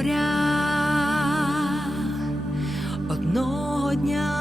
зоря одного дня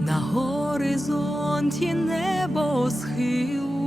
на горизонті небо схилу,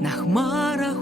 на хмарах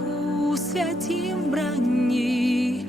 у святім вбранні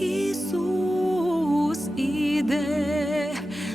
Ісус іде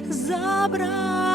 забрати.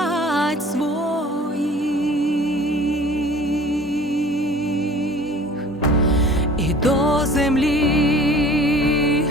До землі.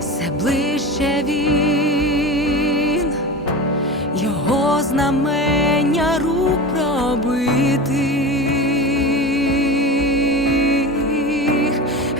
Все ближче він, його знамення рук пробитих,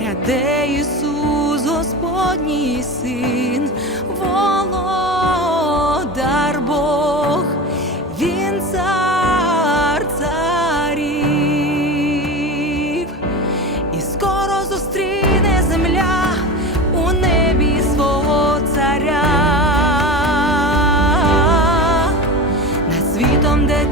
ряде Ісус, Господній син,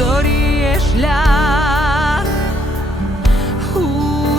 Зоріє шлях у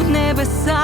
небесах,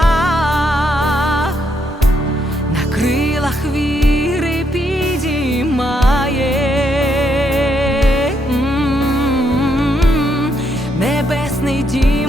на крилах віри підіймає. М, небесний дім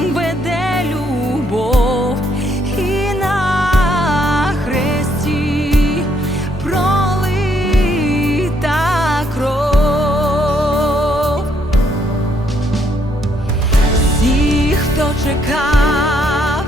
чекав,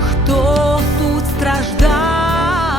хто тут страждав,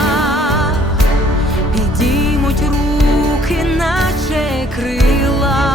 підіймуть руки, наче крила.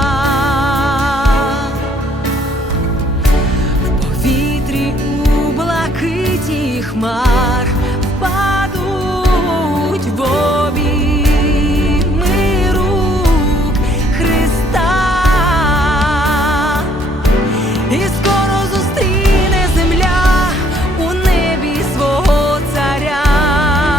В повітрі у блакиті хмар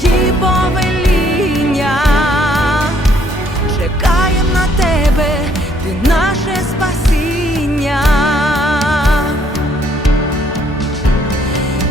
твої повеління, чекаєм на тебе, ти наше спасіння.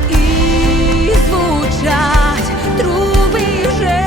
І звучать труби вже.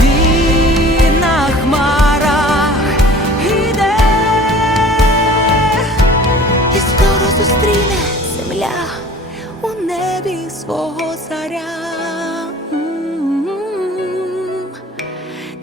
Він іде, і скоро зустріне земля свого царя.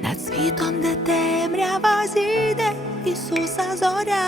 Над світом, де темрява зійде Ісуса зоря,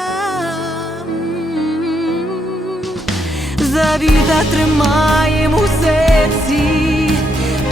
завіта тримаємо у серці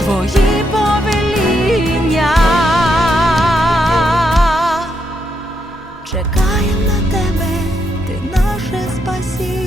твої повеління, чекаємо на тебе, ти наше спасіння.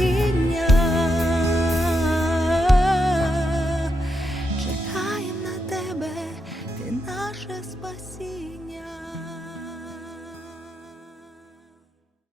наше спасіння.